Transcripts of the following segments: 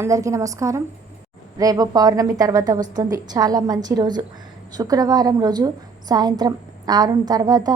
అందరికీ నమస్కారం. రేపు పౌర్ణమి తర్వాత వస్తుంది. చాలా మంచి రోజు. శుక్రవారం రోజు సాయంత్రం ఆరు తర్వాత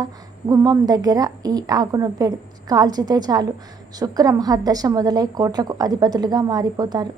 గుమ్మం దగ్గర ఈ ఆకును పెడి కాల్చితే చాలు. శుక్ర మహర్దశ మొదలై కోట్లకు అధిపతులుగా మారిపోతారు.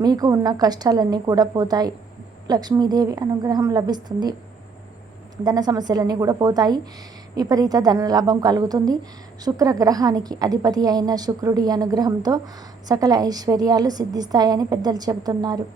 మీకు ఉన్న కష్టాలన్నీ కూడా పోతాయి. లక్ష్మీదేవి అనుగ్రహం లభిస్తుంది. ధన సమస్యలన్నీ కూడా పోతాయి. విపరీత ధనలాభం కలుగుతుంది. శుక్రగ్రహానికి అధిపతి అయిన శుక్రుడి అనుగ్రహంతో సకల ఐశ్వర్యాలు సిద్ధిస్తాయని పెద్దలు చెబుతున్నారు.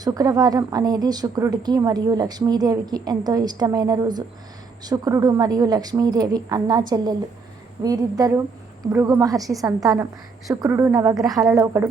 శుక్రవారం అనేది శుక్రుడికి మరియు లక్ష్మీదేవికి ఎంతో ఇష్టమైన రోజు. శుక్రుడు మరియు లక్ష్మీదేవి అన్నా చెల్లెళ్ళు. వీరిద్దరూ భృగు మహర్షి సంతానం. శుక్రుడు నవగ్రహాలలో ఒకడు.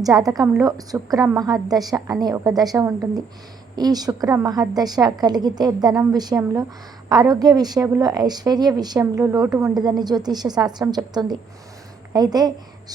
జాతకంలో శుక్ర మహాదశ అనే ఒక దశ ఉంటుంది. ఈ శుక్ర మహర్దశ కలిగితే ధనం విషయంలో ఆరోగ్య విషయంలో ఐశ్వర్య విషయంలో లోటు ఉండదని జ్యోతిష శాస్త్రం చెప్తుంది. అయితే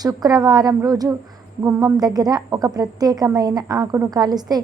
శుక్రవారం రోజు గుమ్మం దగ్గర ఒక ప్రత్యేకమైన ఆకును కాలిస్తే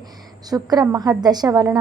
శుక్ర మహర్దశ వలన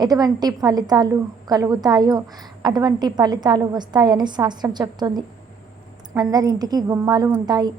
ఎటువంటి ఫలితాలు కలుగుతాయో అటువంటి ఫలితాలు వస్తాయని శాస్త్రం చెప్తుంది. అందరింటికి గుమ్మాలు ఉంటాయి.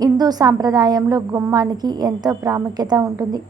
హిందూ సాంప్రదాయంలో గుమ్మానికి ఎంతో ప్రాముఖ్యత ఉంటుంది.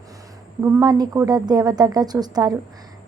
గుమ్మాన్ని కూడా దేవతగా చూస్తారు.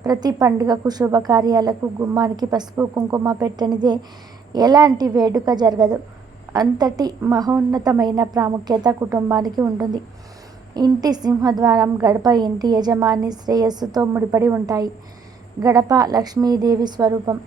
ప్రతి పండుగకు శుభకార్యాలకు గుమ్మానికి పసుపు కుంకుమ పెట్టనిదే ఎలాంటి వేడుక జరగదు. అంతటి మహోన్నతమైన ప్రాముఖ్యత కుటుంబానికి ఉంటుంది. ఇంటి సింహద్వారం గడప ఇంటి యజమాని శ్రేయస్సుతో ముడిపడి ఉంటాయి. గడప లక్ష్మీదేవి స్వరూపం.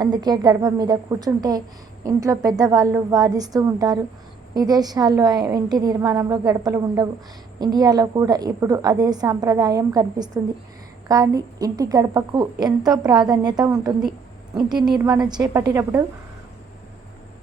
అందుకే గడప మీద కూర్చుంటే ఇంట్లో పెద్దవాళ్ళు వాదిస్తూ ఉంటారు. విదేశాల్లో ఇంటి నిర్మాణంలో గడపలు ఉండవు. ఇండియాలో కూడా ఇప్పుడు అదే సాంప్రదాయం కనిపిస్తుంది. కానీ ఇంటి గడపకు ఎంతో ప్రాధాన్యత ఉంటుంది. ఇంటి నిర్మాణం చేపట్టేటప్పుడు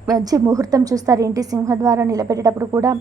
మంచి ముహూర్తం చూస్తారు. ఇంటి సింహద్వారం నిలబెట్టేటప్పుడు కూడా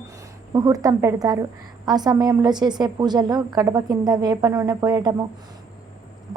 ముహూర్తం పెడతారు. ఆ సమయంలో చేసే పూజల్లో గడప కింద వేప నూనె పోయటము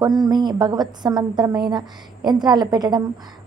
కొన్ని భగవత్ సమంత్రమైన యంత్రాలు పెట్టడం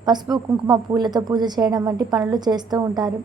పసుపు కుంకుమ పూలతో పూజ చేయడం వంటి పనులు చేస్తూ ఉంటారు.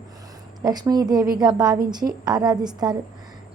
లక్ష్మీదేవిగా భావించి ఆరాధిస్తారు.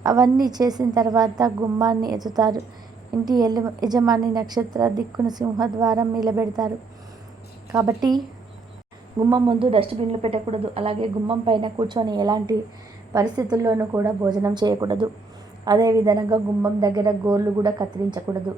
అవన్నీ చేసిన తర్వాత గుమ్మాన్ని ఎత్తుతారు. ఇంటి ఎల్లు యజమాని నక్షత్ర దిక్కును సింహద్వారం నిలబెడతారు. కాబట్టి గుమ్మం ముందు డస్ట్బిన్లు పెట్టకూడదు. అలాగే గుమ్మం పైన కూర్చొని ఎలాంటి పరిస్థితుల్లోనూ కూడా భోజనం చేయకూడదు. అదేవిధంగా గుమ్మం దగ్గర గోర్లు కూడా కత్తిరించకూడదు.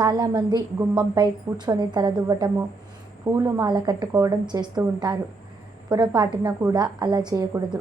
చాలామంది గుమ్మంపై కూర్చొని తలదువ్వటము పూలు మాల కట్టుకోవడం చేస్తూ ఉంటారు. పొరపాటున కూడా అలా చేయకూడదు.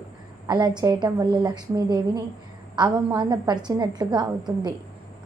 అలా చేయటం వల్ల లక్ష్మీదేవిని అవమానపరిచినట్లుగా అవుతుంది.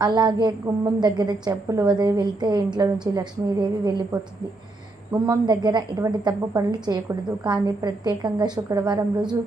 అలాగే గుమ్మం దగ్గర చెప్పులు వదిలి వెళ్తే ఇంట్లో నుంచి లక్ష్మీదేవి వెళ్ళిపోతుంది. గుమ్మం దగ్గర ఇటువంటి తప్పు పనులు చేయకూడదు. కానీ ప్రత్యేకంగా శుక్రవారం రోజు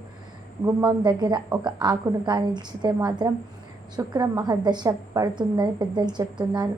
గుమ్మం దగ్గర ఒక ఆకును కానిచ్చితే మాత్రం శుక్ర మహర్దశ పడుతుందని పెద్దలు చెప్తున్నారు.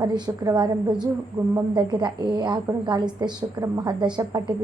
మరి శుక్రవారం రోజు గుమ్మం దగ్గర ఏ ఆకును కాలిస్తే శుక్ర మహదశ పట్టి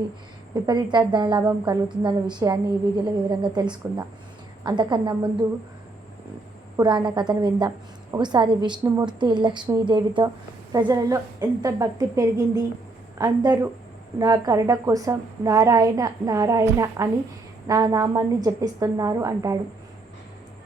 విపరీత ధనలాభం కలుగుతుందన్న విషయాన్ని ఈ వీడియోలో వివరంగా తెలుసుకుందాం. అంతకన్నా ముందు పురాణ కథను విందాం. ఒకసారి విష్ణుమూర్తి లక్ష్మీదేవితో ప్రజలలో ఎంత భక్తి పెరిగింది? అందరూ నా కరుణ కోసం నారాయణ నారాయణ అని నా నామాన్ని జపిస్తున్నారు అంటాడు.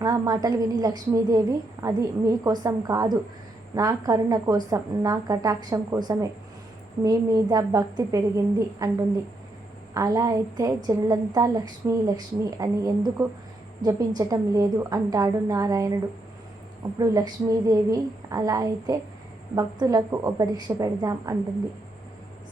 ఆ మాటలు విని లక్ష్మీదేవి అది మీకోసం కాదు. నా కరుణ కోసం నా కటాక్షం కోసమే మీ మీద భక్తి పెరిగింది అంటుంది. అలా అయితే జనులంతా లక్ష్మీ లక్ష్మి అని ఎందుకు జపించటం లేదు అంటాడు నారాయణుడు. అప్పుడు లక్ష్మీదేవి అలా అయితే భక్తులకు ఓ పరీక్ష పెడదాం అంటుంది.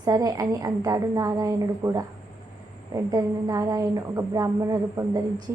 సరే అని అంటాడు నారాయణుడు కూడా. వెంటనే నారాయణ ఒక బ్రాహ్మణ రూపం ధరించి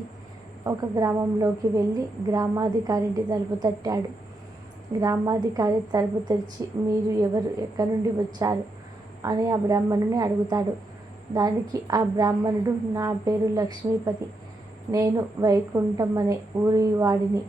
ఒక గ్రామంలోకి వెళ్ళి గ్రామాధికారింటి తలుపు తట్టాడు. గ్రామాధికారి తలుపు తెరిచి మీరు ఎవరు? ఎక్కడి నుండి వచ్చారు? అని ఆ బ్రాహ్మణుని అడుగుతాడు. దానికి ఆ బ్రాహ్మణుడు నా పేరు లక్ష్మీపతి. నేను వైకుంఠం అనే ఊరి వాడిని.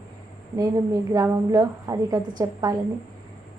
నేను మీ గ్రామంలో హరికథ చెప్పాలని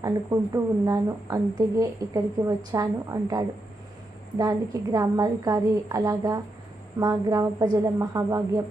అనుకుంటూ ఉన్నాను. అందుకే ఇక్కడికి వచ్చాను అంటాడు. దానికి గ్రామాధికారి అలాగా? మా గ్రామ ప్రజల మహాభాగ్యం.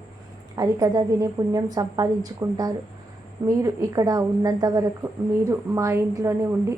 హరికథ వినే పుణ్యం సంపాదించుకుంటారు. మీరు ఇక్కడ ఉన్నంత వరకు మీరు మా ఇంట్లోనే ఉండి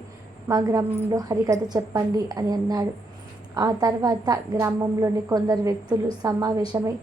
మా గ్రామంలో హరికథ చెప్పండి అని అన్నాడు. ఆ తర్వాత గ్రామంలోని కొందరు వ్యక్తులు సమావేశమై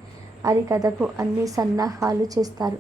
హరికథకు అన్ని సన్నాహాలు చేస్తారు.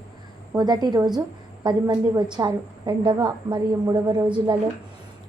మొదటి రోజు పది మంది వచ్చారు. రెండవ మరియు మూడవ రోజులలో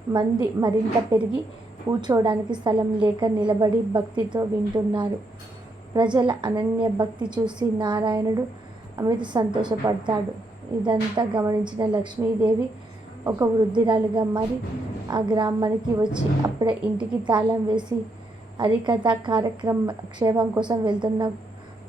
మంది మరింత పెరిగి కూర్చోవడానికి స్థలం లేక నిలబడి భక్తితో వింటున్నారు. ప్రజల అనన్య భక్తి చూసి నారాయణుడు అమిత సంతోషపడతాడు. ఇదంతా గమనించిన లక్ష్మీదేవి ఒక వృద్ధురాలుగా మారి ఆ గ్రామానికి వచ్చి అప్పుడే ఇంటికి తాళం వేసి హరికథ కార్యక్రమం క్షేమం కోసం వెళ్తున్న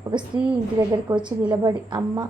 ఒక స్త్రీ ఇంటి దగ్గరికి వచ్చి నిలబడి అమ్మ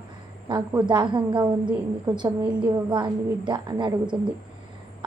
నాకు దాహంగా ఉంది కొంచెం నీళ్ళు ఇవ్వవా అని బిడ్డ అని అడుగుతుంది.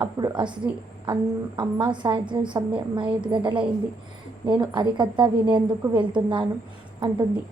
అప్పుడు ఆ స్త్రీ అన్ అమ్మ సాయంత్రం సమయం ఐదు గంటలైంది. నేను హరికథ వినేందుకు వెళ్తున్నాను అంటుంది.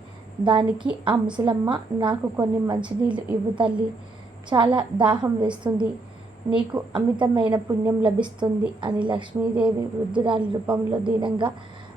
దానికి ఆ ముసలమ్మ నాకు కొన్ని మంచినీళ్ళు ఇవ్వు తల్లి. చాలా దాహం వేస్తుంది. నీకు అమితమైన పుణ్యం లభిస్తుంది అని లక్ష్మీదేవి వృద్ధురాలి రూపంలో దీనంగా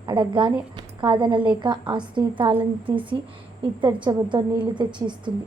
అడగగానే కాదనలేక ఆ స్త్రీ తాళం తీసి ఇత్తడి చెంబుతో నీళ్ళు తెచ్చి ఇస్తుంది.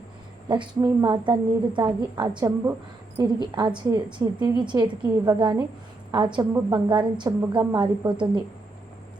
లక్ష్మీమాత నీరు తాగి ఆ చెంబు తిరిగి ఆ చే తిరిగి చేతికి ఇవ్వగానే ఆ చెంబు బంగారం చెంబుగా మారిపోతుంది.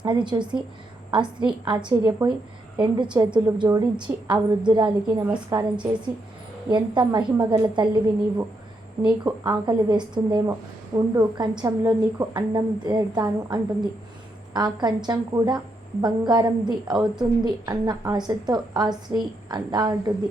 అది చూసి ఆ స్త్రీ ఆశ్చర్యపోయి రెండు చేతులు జోడించి ఆ వృద్ధురాలికి నమస్కారం చేసి ఎంత మహిమగల తల్లివి నీవు. నీకు ఆకలి వేస్తుందేమో. ఉండు కంచంలో నీకు అన్నం పెడతాను అంటుంది. ఆ కంచం కూడా బంగారంది అవుతుంది అన్న ఆశతో ఆ స్త్రీ అన్నా అంటుంది.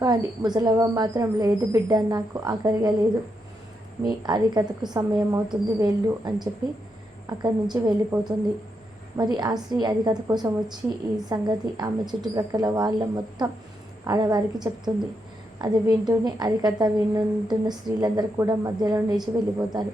కానీ ముసలవ్వ మాత్రం లేదు బిడ్డ నాకు ఆకలిగా లేదు. మీ అరికథకు సమయం అవుతుంది వెళ్ళు అని చెప్పి అక్కడి నుంచి వెళ్ళిపోతుంది. మరి ఆ స్త్రీ అరికథ కోసం వచ్చి ఈ సంగతి ఆమె చుట్టుప్రక్కల వాళ్ళ మొత్తం ఆడవారికి చెప్తుంది. అది వింటూనే అరికథ వింటున్న స్త్రీలందరూ కూడా మధ్యలో నిలిచి వెళ్ళిపోతారు.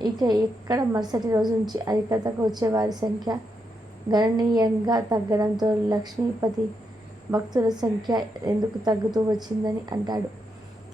ఇక ఎక్కడ మరుసటి రోజు నుంచి అరికథకు వచ్చే వారి సంఖ్య గణనీయంగా తగ్గడంతో లక్ష్మీపతి భక్తుల సంఖ్య ఎందుకు తగ్గుతూ వచ్చిందని అంటాడు.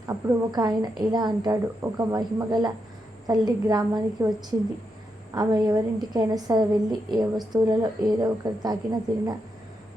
అప్పుడు ఒక ఆయన ఇలా అంటాడు ఒక మహిమగల తల్లి గ్రామానికి వచ్చింది. ఆమె ఎవరింటికైనా సరే వెళ్ళి ఏ వస్తువులలో ఏదో ఒకటి తాకినా తిరిగినా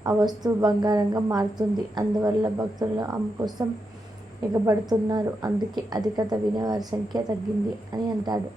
ఆ వస్తువు బంగారంగా మారుతుంది. అందువల్ల భక్తులలో ఆమె కోసం ఎగబడుతున్నారు. అందుకే అధికత వినేవారి సంఖ్య తగ్గింది అని అంటాడు.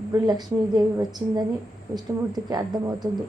ఇప్పుడు లక్ష్మీదేవి వచ్చిందని విష్ణుమూర్తికి అర్థమవుతుంది.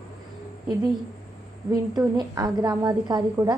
ఇది వింటూనే ఆ గ్రామాధికారి కూడా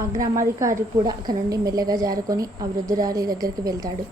ఆ గ్రామాధికారి కూడా అక్కడ నుండి మెల్లగా జారుకొని ఆ వృద్ధురాలి దగ్గరికి వెళ్తాడు.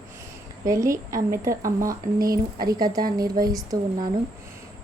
వెళ్ళి అమ్మతో అమ్మ నేను హరికథ నిర్వహిస్తూ ఉన్నాను.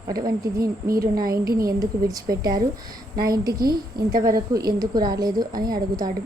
అటువంటిది మీరు నా ఇంటిని ఎందుకు విడిచిపెట్టారు? నా ఇంటికి ఇంతవరకు ఎందుకు రాలేదు? అని అడుగుతాడు.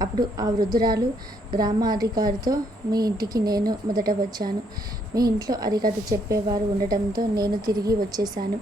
అప్పుడు ఆ వృద్ధురాలు గ్రామాధికారితో మీ ఇంటికి నేను మొదట వచ్చాను. మీ ఇంట్లో హరికథ చెప్పేవారు ఉండటంతో నేను తిరిగి వచ్చేసాను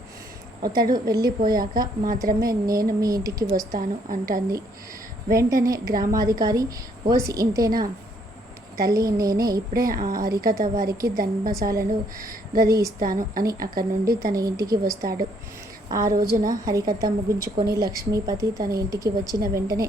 అతడు వెళ్ళిపోయాక మాత్రమే నేను మీ ఇంటికి వస్తాను అంటుంది. వెంటనే గ్రామాధికారి ఓసి ఇంతేనా? తల్లి నేనే ఇప్పుడే ఆ హరికథ వారికి ధర్మశాలను గది ఇస్తాను అని అక్కడి నుండి తన ఇంటికి వస్తాడు. ఆ రోజున హరికథ ముగించుకొని లక్ష్మీపతి తన ఇంటికి వచ్చిన వెంటనే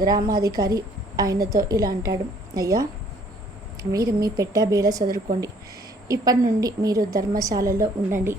గ్రామాధికారి ఆయనతో ఇలా అంటాడు అయ్యా మీరు మీ పెట్టాబేల చదువుకోండి ఇప్పటి నుండి మీరు ధర్మశాలలో ఉండండి.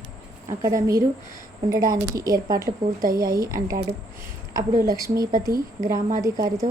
అక్కడ మీరు ఉండడానికి ఏర్పాట్లు పూర్తయ్యాయి అంటాడు. అప్పుడు లక్ష్మీపతి గ్రామాధికారితో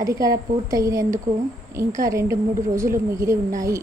అధికార పూర్తయినందుకు ఇంకా రెండు మూడు రోజులు మిగిలి ఉన్నాయి.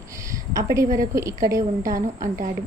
అప్పటి వరకు ఇక్కడే ఉంటాను అంటాడు.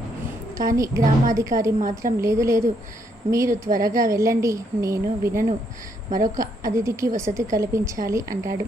కానీ గ్రామాధికారి మాత్రం లేదు లేదు మీరు త్వరగా వెళ్ళండి నేను వినను. మరొక అతిథికి వసతి కల్పించాలి అంటాడు.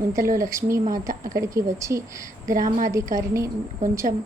ఇంతలో లక్ష్మీమాత అక్కడికి వచ్చి గ్రామాధికారిని కొంచెం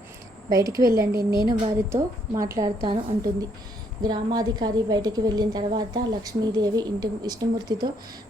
బయటికి వెళ్ళండి నేను వారితో మాట్లాడతాను అంటుంది. గ్రామాధికారి బయటికి వెళ్ళిన తర్వాత లక్ష్మీదేవి ఇంటి విష్ణుమూర్తితో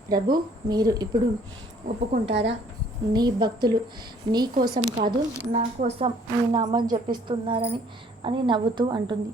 ప్రభు మీరు ఇప్పుడు ఒప్పుకుంటారా? నీ భక్తులు నీ కోసం కాదు నా కోసం నీ నామం జపిస్తున్నారని అని నవ్వుతూ అంటుంది.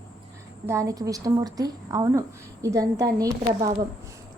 దానికి విష్ణుమూర్తి అవును ఇదంతా నీ ప్రభావం.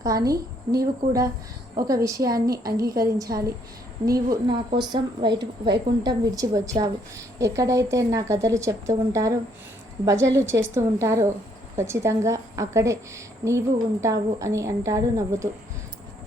కానీ నీవు కూడా ఒక విషయాన్ని అంగీకరించాలి. నీవు నా కోసం వైటు వైకుంఠం విడిచి వచ్చావు. ఎక్కడైతే నా కథలు చెప్తూ ఉంటారో భజలు చేస్తూ ఉంటారో ఖచ్చితంగా అక్కడే నీవు ఉంటావు అని అంటాడు నవ్వుతూ.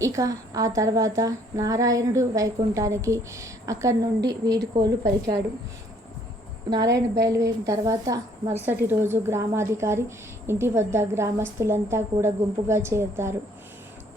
ఇక ఆ తర్వాత నారాయణుడు వైకుంఠానికి అక్కడి నుండి వీడుకోలు పలికాడు. నారాయణ బయలువేరిన తర్వాత మరుసటి రోజు గ్రామాధికారి ఇంటి వద్ద గ్రామస్తులంతా కూడా గుంపుగా చేరుతారు.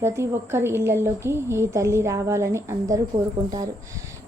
ప్రతి ఒక్కరి ఇళ్ళలోకి ఈ తల్లి రావాలని అందరూ కోరుకుంటారు.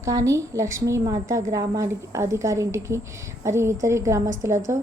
కానీ లక్ష్మీమాత గ్రామానికి అధికారింటికి మరియు ఇతర గ్రామస్తులతో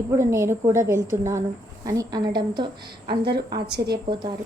ఇప్పుడు నేను కూడా వెళ్తున్నాను. అని అనడంతో అందరూ ఆశ్చర్యపోతారు.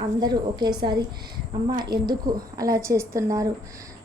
అందరూ ఒకేసారి అమ్మ ఎందుకు అలా చేస్తున్నారు?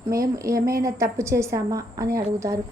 మేము ఏమైనా తప్పు చేశామా? అని అడుగుతారు.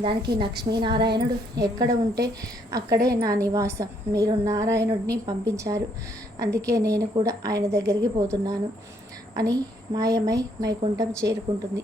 దానికి లక్ష్మీనారాయణుడు ఎక్కడ ఉంటే అక్కడే నా నివాసం. మీరు నారాయణుడిని పంపించారు. అందుకే నేను కూడా ఆయన దగ్గరికి పోతున్నాను అని మాయమై మైకుంఠం చేరుకుంటుంది.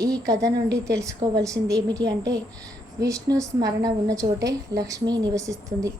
ఈ కథ నుండి తెలుసుకోవాల్సింది ఏమిటి అంటే విష్ణు స్మరణ ఉన్న చోటే లక్ష్మి నివసిస్తుంది.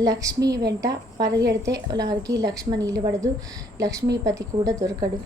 లక్ష్మి వెంట పరిగెడితే వారికి లక్ష్మ నిలబడదు. లక్ష్మీపతి కూడా దొరకడు.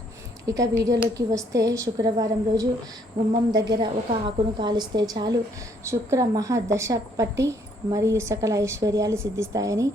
ఇక వీడియోలోకి వస్తే శుక్రవారం రోజు గుమ్మం దగ్గర ఒక ఆకును కాలిస్తే చాలు. శుక్ర మహాదశ పట్టి మరియు సకల ఐశ్వర్యాలు సిద్ధిస్తాయని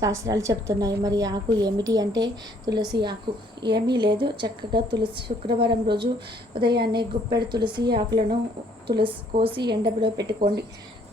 శాస్త్రాలు చెప్తున్నాయి. మరి ఆకు ఏమిటి అంటే తులసి ఆకు. ఏమీ లేదు. చక్కగా తులసి శుక్రవారం రోజు ఉదయాన్నే గుప్పెడు తులసి ఆకులను తులసి కోసి ఎండలో పెట్టుకోండి.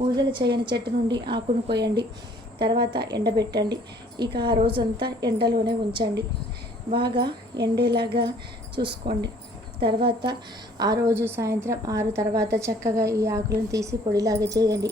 పూజలు చేయని చెట్టు నుండి ఆకును కోయండి. తర్వాత ఎండబెట్టండి. ఇక ఆ రోజంతా ఎండలోనే ఉంచండి. బాగా ఎండేలాగా చూసుకోండి. తర్వాత ఆ రోజు సాయంత్రం ఆరు తర్వాత చక్కగా ఈ ఆకులను తీసి పొడిలాగా చేయండి.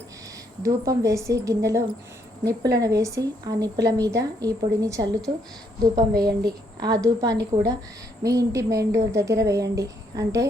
ధూపం వేసి గిన్నెలో నిప్పులను వేసి ఆ నిప్పుల మీద ఈ పొడిని చల్లుతూ ధూపం వేయండి. ఆ ధూపాన్ని కూడా మీ ఇంటి మెయిన్ డోర్ దగ్గర వేయండి. అంటే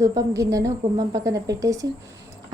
ధూపం గిన్నెను గుమ్మం పక్కన పెట్టేసి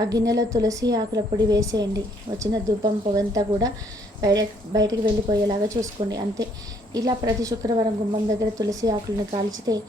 ఆ గిన్నెలో తులసి ఆకుల పొడి వేసేయండి. వచ్చిన ధూపం పొగంతా కూడా బయట బయటకు వెళ్ళిపోయేలాగా చూసుకోండి. అంతే. ఇలా ప్రతి శుక్రవారం గుమ్మం దగ్గర తులసి ఆకులను కాల్చితే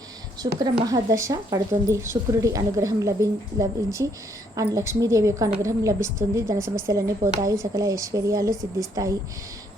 శుక్ర మహాదశ పడుతుంది. శుక్రుడి అనుగ్రహం లభి లభించి ఆ లక్ష్మీదేవి యొక్క అనుగ్రహం లభిస్తుంది. ధన సమస్యలన్నీ పోతాయి. సకల ఐశ్వర్యాలు సిద్ధిస్తాయి.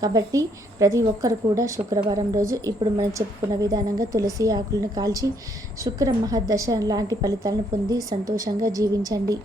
కాబట్టి ప్రతి ఒక్కరు కూడా శుక్రవారం రోజు ఇప్పుడు మనం చెప్పుకున్న విధానంగా తులసి ఆకులను కాల్చి శుక్ర మహదశ లాంటి ఫలితాలను పొంది సంతోషంగా జీవించండి.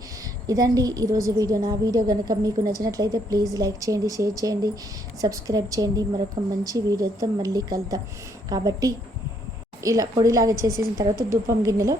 ఇదండి ఈరోజు వీడియో. నా వీడియో కనుక మీకు నచ్చినట్లయితే ప్లీజ్ లైక్ చేయండి షేర్ చేయండి సబ్స్క్రైబ్ చేయండి. మరొక మంచి వీడియోతో మళ్ళీ కలుద్దాం. కాబట్టి ఇలా పొడిలాగా చేసేసిన తర్వాత ధూపం గిన్నెలో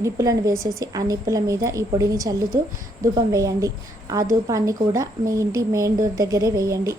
నిప్పులను వేసేసి ఆ నిప్పుల మీద ఈ పొడిని చల్లుతూ ధూపం వేయండి. ఆ ధూపాన్ని కూడా మీ ఇంటి మెయిన్ డోర్ దగ్గరే వేయండి.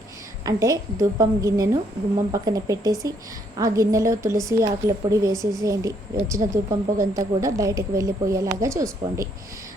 అంటే ధూపం గిన్నెను గుమ్మం పక్కన పెట్టేసి ఆ గిన్నెలో తులసి ఆకుల పొడి వేసేసేయండి. వచ్చిన ధూపం పొగంతా కూడా బయటకు వెళ్ళిపోయేలాగా చూసుకోండి.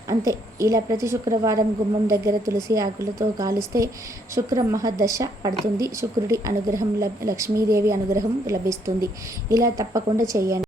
అంతే. ఇలా ప్రతి శుక్రవారం గుమ్మం దగ్గర తులసి ఆకులతో కాలుస్తే శుక్ర మహదశ పడుతుంది. శుక్రుడి అనుగ్రహం లక్ష్మీదేవి అనుగ్రహం లభిస్తుంది. ఇలా తప్పకుండా చేయండి.